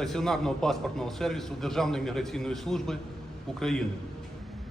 стаціонарного паспортного сервісу Державної міграційної служби України.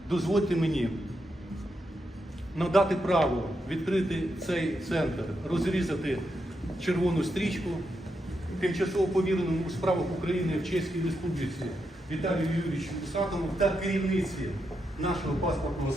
Дозвольте мені надати право відкрити цей центр, розрізати червону стрічку тимчасово повіреному у справах України в Чеській Республіці Віталію Юрійовичу Усатому та керівниці нашого паспортного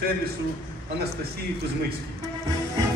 сервісу Анастасії Кузьмицькій.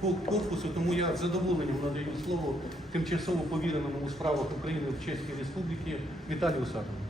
Корпусу, тому я з задоволенням надаю слово тимчасово повіреному у справах України в Чеській Республіці Віталію Усатому.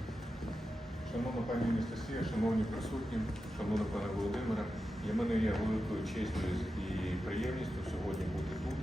Шановна пані Анастасія, шановні присутні, шановна пане Володимире, для мене є великою честю і приємністю сьогодні бути тут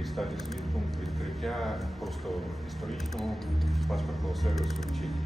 і стати свідком відкриття просто історичного паспортного сервісу в Чехії.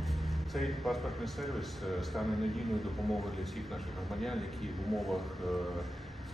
Цей паспортний сервіс е, стане надійною допомогою для всіх наших громадян, які в умовах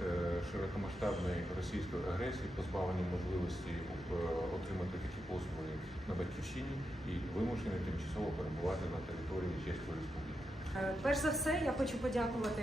е, широкомасштабної російської агресії позбавлені можливості е, отримати такі послуги на батьківщині і вимушені тимчасово перебувати на території Чеської Республіки. Е, Перш за все, я хочу подякувати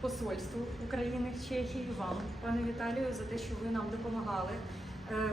посольству України в Чехії, вам, пане Віталію, за те, що ви нам допомагали,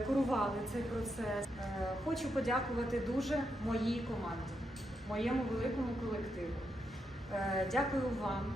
курували цей процес. Хочу подякувати дуже моїй команді, моєму великому колективу. Дякую вам.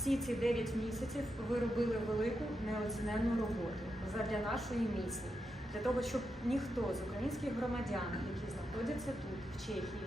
Всі ці 9 місяців ви робили велику неоціненну роботу задля нашої місії, для того, щоб ніхто з українських громадян, які знаходяться тут, в Чехії,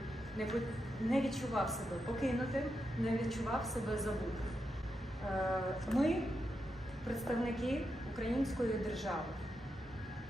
не, відчував себе покинутим, не відчував себе забутим. Е, Ми представники української держави.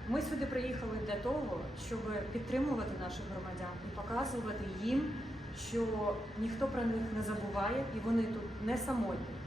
Ми сюди приїхали для того, щоб підтримувати наших громадян і показувати їм, що ніхто про них не забуває і вони тут не самотні.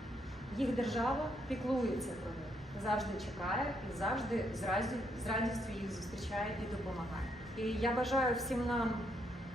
Їх держава піклується про них, завжди чекає і завжди з, разі, з радістю їх зустрічає і допомагає. І я бажаю всім нам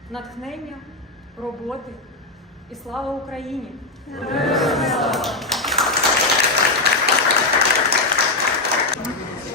натхнення, роботи і слава Україні!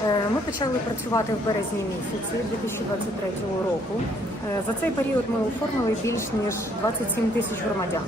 Е, Ми почали працювати в березні місяці 2023 року. Е, За цей період ми оформили більш ніж 27 тисяч громадян.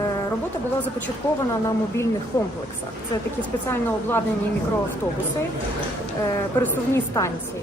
Е, Робота була започаткована на мобільних комплексах. Це такі спеціально обладнані мікроавтобуси, е, пересувні станції.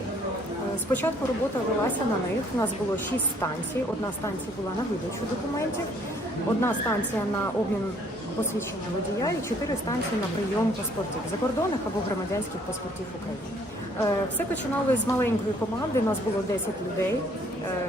Е, Спочатку робота велася на них. У нас було шість станцій. Одна станція була на видачу документів, одна станція на обмін посвідчення водія і чотири станції на прийом паспортів закордонних або громадянських паспортів України. Е, Все починали з маленької команди. Нас було 10 людей. Е,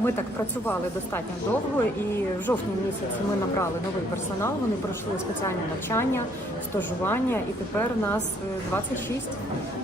Ми так працювали достатньо довго, і в жовтні місяці ми набрали новий персонал. Вони пройшли спеціальне навчання, стажування, і тепер нас е, 26.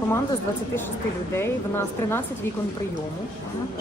Команда з 26 людей. В нас 13 вікон прийому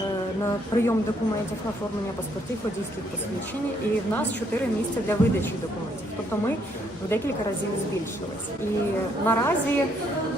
е, на прийом документів на оформлення паспортів, водійських посвідчень, і в нас 4 місця для видачі документів. Тобто ми в декілька разів збільшились. І наразі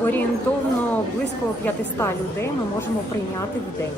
орієнтовно близько 500 людей ми можемо прийняти в день.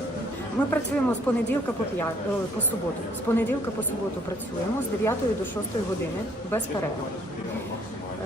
Ми працюємо з понеділка по п'ят е, по суботу. З понеділка по суботу працюємо з 9 до 6 години без перерви.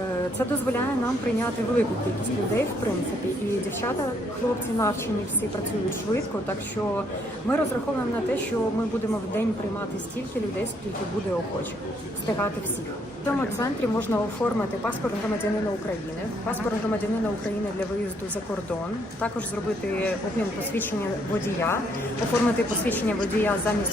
Е, Це дозволяє нам прийняти велику кількість людей, в принципі, і дівчата, хлопці навчені, всі працюють швидко. Так що ми розраховуємо на те, що ми будемо в день приймати стільки людей, скільки буде охочих, встигати всіх. В цьому центрі можна оформити паспорт громадянина України, паспорт громадянина України для виїзду за кордон, також зробити обмін посвідчення водія, оформити посвідчення водія замість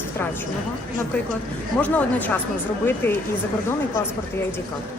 втраченого, наприклад. Можна одночасно зробити і закордонний паспорт, і ID-карту.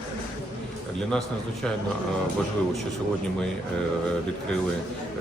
Для нас надзвичайно е, важливо, що сьогодні ми е, відкрили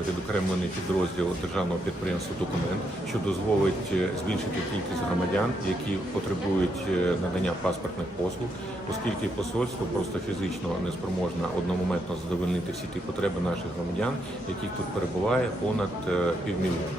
відокремлений підрозділ державного підприємства Документ, що дозволить е, збільшити кількість громадян, які потребують надання паспортних послуг, оскільки посольство просто фізично не спроможне одномоментно задовольнити всі ті потреби наших громадян, яких тут перебуває понад півмільйона.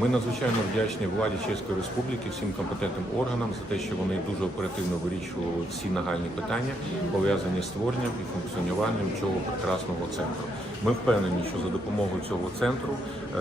Ми надзвичайно вдячні владі Чеської Республіки, всім компетентним органам за те, що вони дуже оперативно вирішували всі нагальні питання, пов'язані з створенням і функціонуванням цього прекрасного центру. Ми впевнені, що за допомогою цього центру е,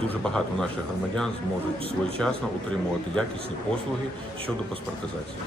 дуже багато наших громадян зможуть своєчасно отримувати якісні послуги щодо паспортизації.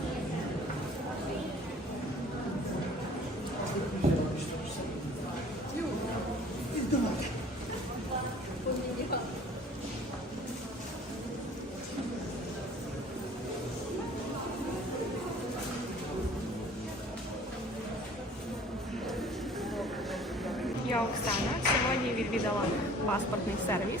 Я Оксана. Сьогодні відвідала паспортний сервіс.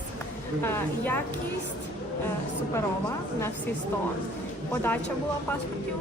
Е, Якість е, суперова на всі 100. Подача була паспортів,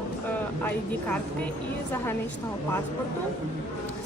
ID-картки і заграничного паспорту.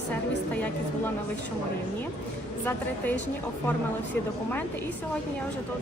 Сервіс та якість була на вищому рівні. За три тижні оформили всі документи і сьогодні я вже тут.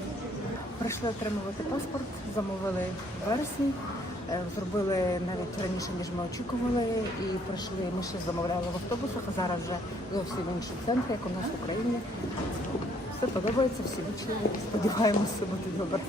Прийшли отримувати паспорт, замовили вересні, е, зробили навіть раніше, ніж ми очікували, і прийшли. Ми ще замовляли в автобусах, а зараз вже зовсім інший центр, як у нас в Україні. Все подобається, всі вічливі. Сподіваємося, буде добре.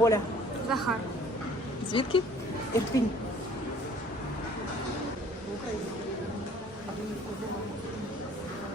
Оля, Захар. звідки? Ірпінь.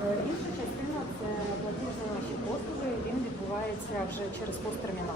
Е, Інша частина це платіж за наші послуги. Він відбувається вже через посттермінал.